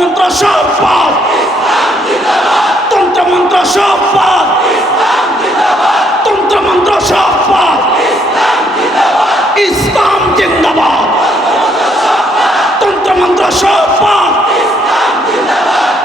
মন্ত্র সব পাপ। তন্ত্র মন্ত্র সব পাপ। তন্ত্র মন্ত্র সব পাপ। ইসলাম জিন্দাবাদ। তন্ত্র মন্ত্র সব পাপ।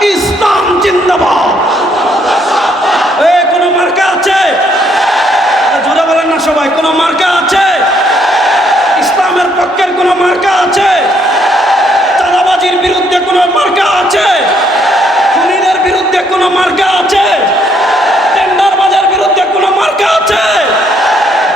ইসলাম জিন্দাবাদ। কোনো মার্কা আছে? জোরে বলেন না সবাই, কোনো মার্কা কোনো মার্কা আছে? টেন্ডারবাজের বিরুদ্ধে কোনো মার্কা আছে?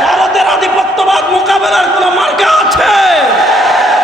ভারতের আধিপত্যবাদ মোকাবেলার কোনো মার্কা আছে?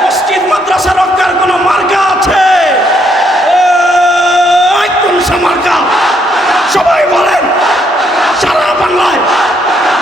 মসজিদ, মাদ্রাসা রক্ষার কোনো মার্কা আছে? কোন মার্কা। সবাই বলেন, সারা বাংলায়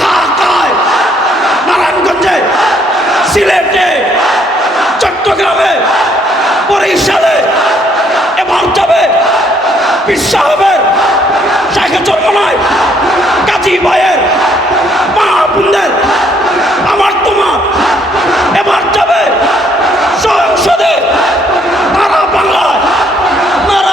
ঢাকায়, নারায়ণগঞ্জে, সিলেটে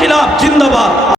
খিলাফ জিন্দাবাদ।